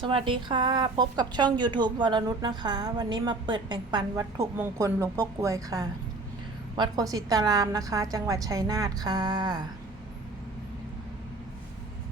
สวัสดีค่ะ พบกับช่อง YouTube วรนุชนะคะ วันนี้มาเปิดแบ่งปันวัตถุมงคลหลวงพ่อกลวยค่ะ วัดโคสิตารามนะคะ จังหวัดชัยนาทค่ะ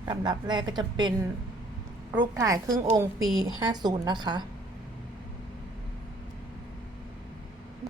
ลำดับแรกก็จะเป็นรูปถ่ายครึ่งองค์ปี 50 นะคะ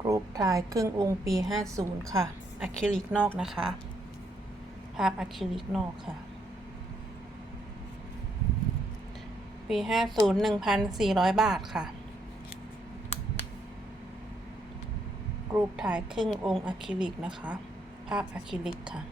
รูปถ่ายครึ่งองค์ปี 50 ค่ะอะคริลิกนอกนะคะ ภาพอะคริลิกนอกค่ะ ปีห้าศูนย์หนึ่งพันสี่ร้อยบาทค่ะ รูปถ่ายครึ่งองค์อะคริลิกนะคะ ภาพอะคริลิกค่ะ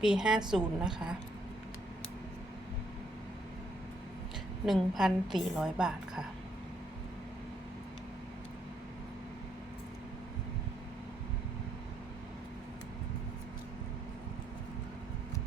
ปีห้าศูนย์นะคะหนึ่งพันสี่ร้อยบาทค่ะ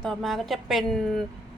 ต่อมาก็จะเป็น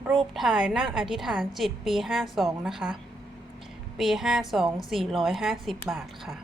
รูปถ่ายนั่งอธิษฐานจิตปี 52 นะคะ ปี 52 450 บาทค่ะ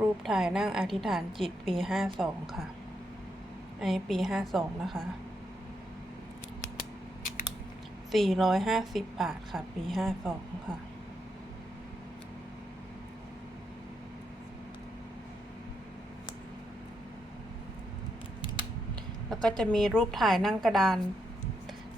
รูปถ่ายนั่งอธิษฐานจิตปี 52 ค่ะอันนี้ปี 52 นะคะ 450 บาทค่ะ ปี 52 ค่ะ แล้วก็จะมีรูปถ่ายนั่งกระดาน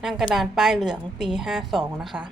นั่งกระดานป้ายเหลืองปีห้าสองนะคะ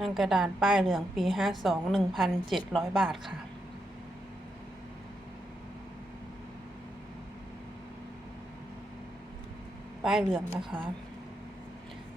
นั่งกระดานป้ายเหลืองปีห้าสองหนึ่งพันเจ็ดร้อยบาทค่ะป้ายเหลืองนะคะ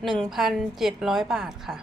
หนึ่งพันเจ็ดร้อยบาทค่ะ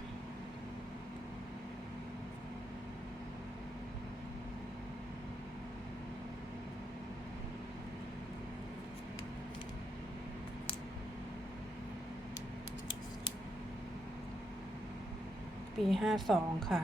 ปีห้าสองค่ะ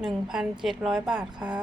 หนึ่งพันเจ็ดร้อยบาทค่ะ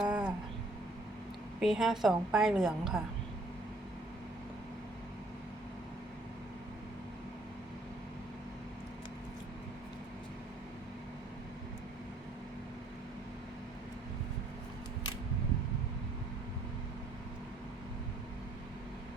ปีห้าสองป้ายเหลืองค่ะ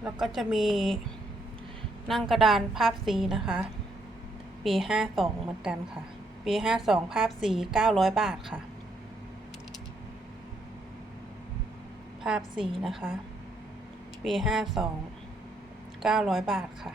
แล้วก็จะมีนั่งกระดานภาพสีนะคะ ปีห้าสองเหมือนกันค่ะ ปีห้าสองภาพสีเก้าร้อยบาทค่ะ ภาพสีนะคะ ปีห้าสองเก้าร้อยบาทค่ะ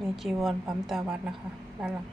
มีจีวรปั๊มตาวัดนะคะ ด้านหลัง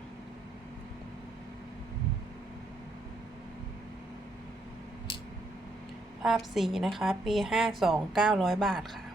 ภาพสีนะคะ ปีห้าสองเก้าร้อยบาทค่ะ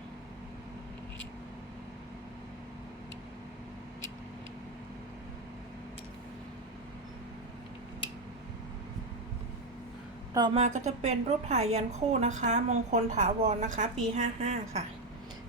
ต่อมาก็จะเป็นรูปถ่ายยันคู่นะคะ มงคลถาวรนะคะ ปีห้าห้าค่ะ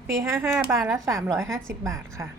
ปีห้าห้าบาทละสามร้อยห้าสิบบาทค่ะ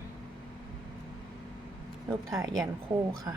รูปถ่ายยันคู่ค่ะ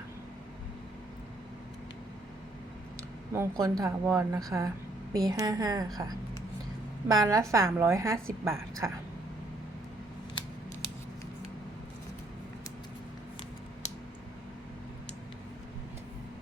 มงคลถาวรนะคะ ปีห้าห้าค่ะ บานละสามร้อยห้าสิบบาทค่ะ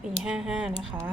ปีห้าห้านะคะ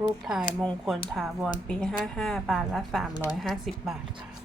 รูปถ่ายมงคลถาวรปีห้าห้าบาทละสามร้อยห้าสิบบาทค่ะ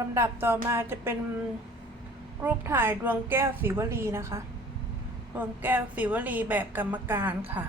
ลำดับต่อมาจะเป็นรูปถ่ายดวงแก้วศิวลีนะคะ ดวงแก้วศิวลีแบบกรรมการค่ะ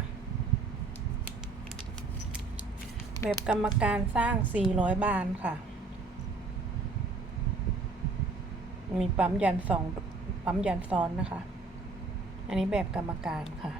แบบกรรมการสร้าง 400 บานค่ะ มีปั๊มยันสองปั๊มยันซ้อนนะคะ อันนี้แบบกรรมการค่ะ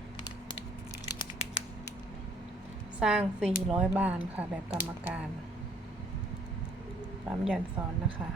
สร้าง 400 บานค่ะ แบบกรรมการ ปั๊มยันซ้อนนะคะ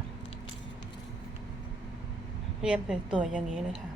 เรียบสวยๆอย่างนี้เลยค่ะ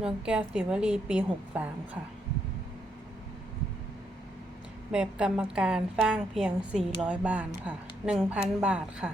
น้องแก้วศิวลีปีหกสามค่ะ แบบกรรมการสร้างเพียง400บาทค่ะ1,000บาทค่ะ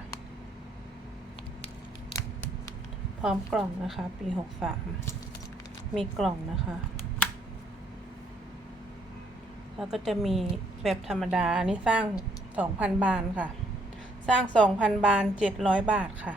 พร้อมกล่องนะคะ ปีหกสามมีกล่องนะคะ แล้วก็จะมีแบบธรรมดา อันนี้สร้างสองพันบาทค่ะ สร้างสองพันบาทเจ็ดร้อยบาทค่ะ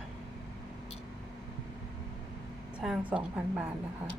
สร้างสองพันบาทนะคะ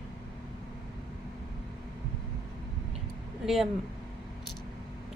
เลี่ยม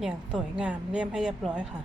อย่างสวยงาม เลี่ยมให้เรียบร้อยค่ะ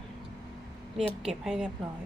เรียบเก็บให้เรียบร้อย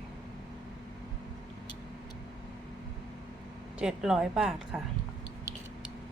เจ็ดร้อยบาทค่ะ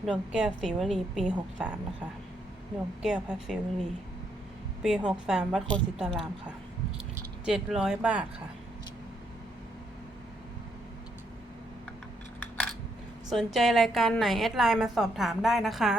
ดวงแก้วศิวลีปีหกสามนะคะ ดวงแก้วพระศิวลีปีหกสามวัดโคสิตารามค่ะเจ็ดร้อยบาทค่ะ สนใจรายการไหน แอดไลน์มาสอบถามได้นะคะ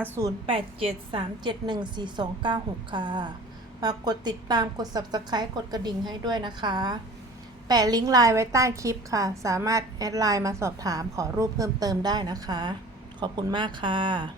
0873714296 ค่ะฝากกดติดตามกด subscribe กดกระดิ่งให้ด้วยนะคะ แปะลิงก์ไลน์ไว้ใต้คลิปค่ะ สามารถแอดไลน์มาสอบถามขอรูปเพิ่มเติมได้นะคะ ขอบคุณมากค่ะ